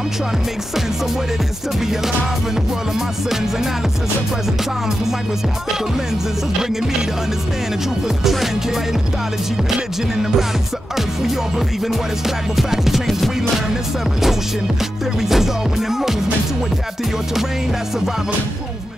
I'm trying to make sense of what it is to be alive in the world of my sins. Analysis of present times with microscopic lenses is bringing me to understand the truth of the trend. Kid. Like mythology, religion, and the roundings of earth. We all believe in what is fact, but facts change. We learn this evolution. Theories is all in the movement to adapt to your terrain. That's survival improvement.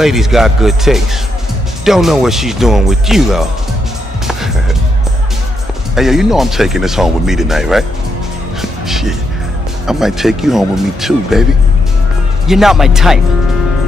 Lady's got good taste. Don't know what she's doing with you, though. Hey, yo, you know I'm taking this home with me tonight, right? Shit. I might take you home with me too, baby. You're not my type.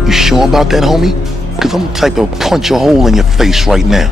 You sure about that, homie? Cause I'm the type to punch a hole in your face right now.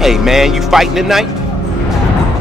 Hey, man, you fighting tonight?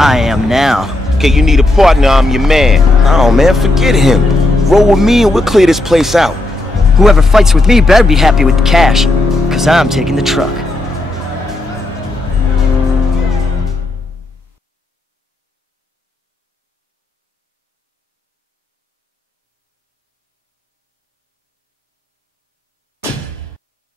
I am now. Okay, you need a partner, I'm your man. Oh, man, forget him. Roll with me and we'll clear this place out. Whoever fights with me better be happy with the cash, cause I'm taking the truck.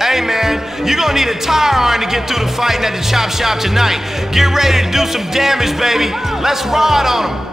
Hey man, you're gonna need a tire iron to get through the fighting at the Chop Shop tonight. Get ready to do some damage, baby. Let's ride on them.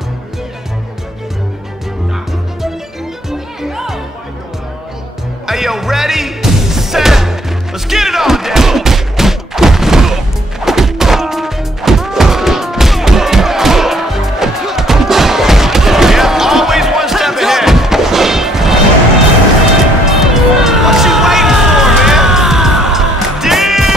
Hey yo, ready, set, let's get it on, Daddy.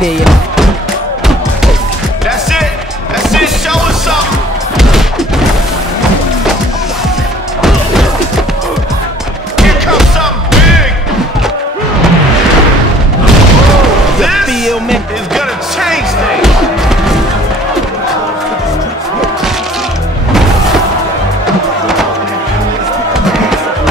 There you go! That's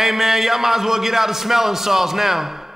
Hey man, y'all might as well get out the smelling salts now.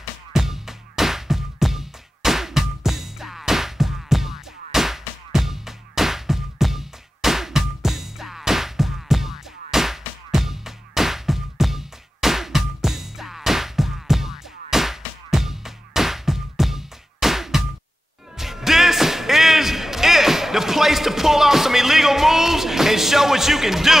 Place to pull off some illegal moves and show what you can do.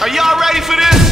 Are y'all ready for this?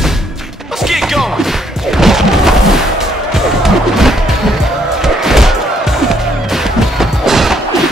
Let's get going.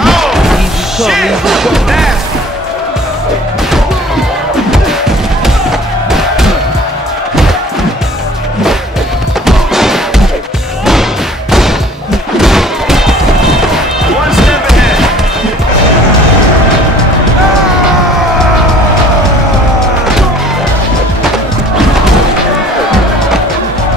Oh, shit.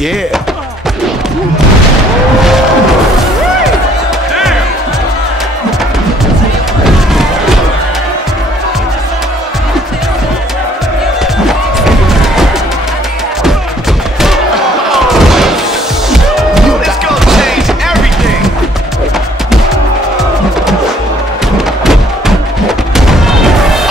Yeah.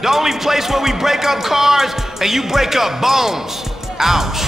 The only place where we break up cars and you break up bones. Ouch.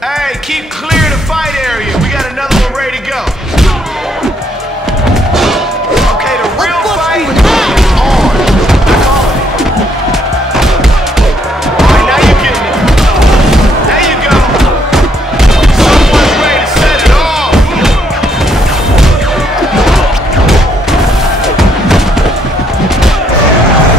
Hey, keep clear the fight area. We got another one ready to go.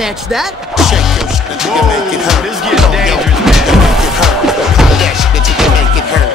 match that. Shake your shit until you make it hurt. This getting dangerous, man. Make it hurt. That shit until you make it hurt.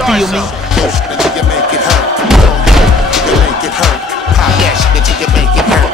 Feel me? You make it hurt. You make it hurt. You make it hurt.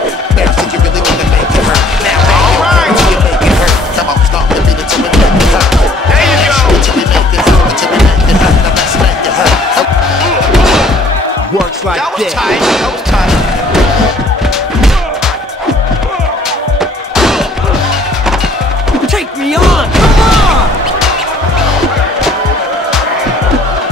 You really want to make it hurt. Now you make it hurt. Come on, stop we make it hurt. There you go. We make it hurt. We make it hurt. Make it hurt. Works like that. Was that. Tight. That was tight.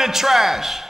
in the trash.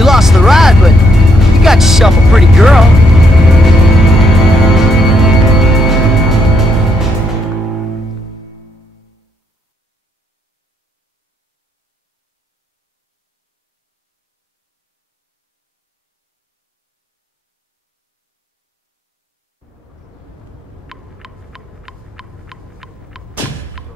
You lost the ride, but you got yourself a pretty girl.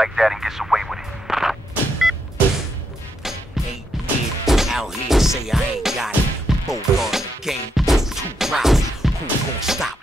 like that and gets away with it. Ain't out here say I ain't got it. Both on the game, too proud. Who gon' stop?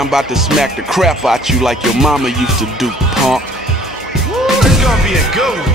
I'm about to smack the crap out you like your mama used to do, punk. It's gonna be a good one.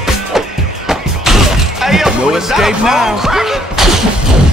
Hey, yo, No was that a escape now.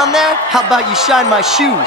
Down there, how about you shine my shoes?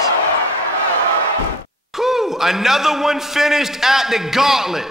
Whew, another one finished at the gauntlet.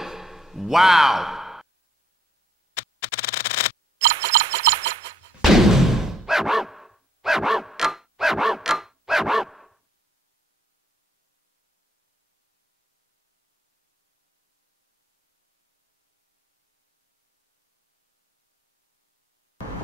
Wow.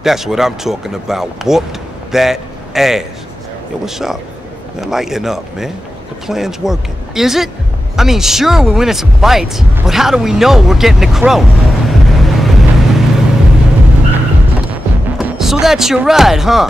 That's what I'm talking about. Whooped that ass. Yo, what's up? Now lighten up, man. The plan's working. Is it? I mean, sure, we're winning some fights, but how do we know we're getting the crow? So that's your ride, huh?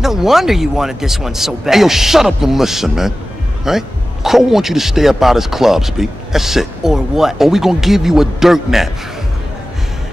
No wonder you wanted this one so bad. Hey, yo, shut up and listen, man. All right? Crow wants you to stay up out his club, speak. That's it. or what? Or we gonna give you a dirt nap.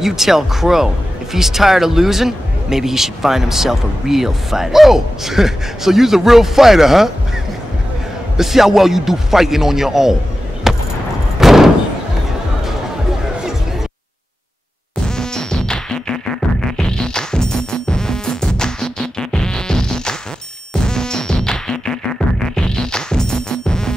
You tell Crow. If he's tired of losing, maybe he should find himself a real fighter. Oh, so you's a real fighter, huh? Let's see how well you do fighting on your own.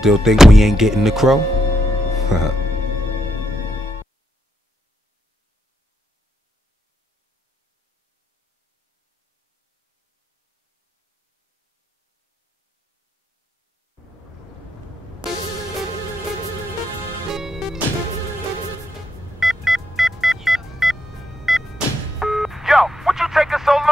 Still think we ain't getting the crow?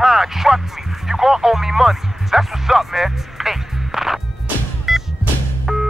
behind. Trust me. You gon' owe me money. That's what's up, man. Peace.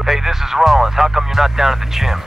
Hey, this is Rollins. How come you're not down at the gym?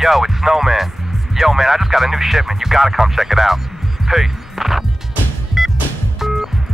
Yo, it's Snowman. Yo, man, I just got a new shipment. You gotta come check it out. Peace.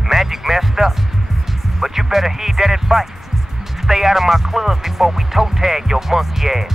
Magic messed up. But you better heed that advice. Stay out of my clubs before we toe tag your monkey ass.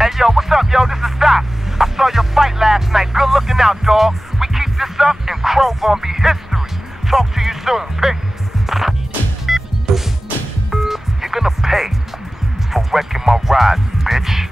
Hey, yo, what's up, yo? This is Doc. I saw your fight last night. Good looking out, dog. We keep this up, and Crow gonna be history. Talk to you soon. Peace. You're gonna pay for wrecking my ride, bitch.